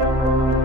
Música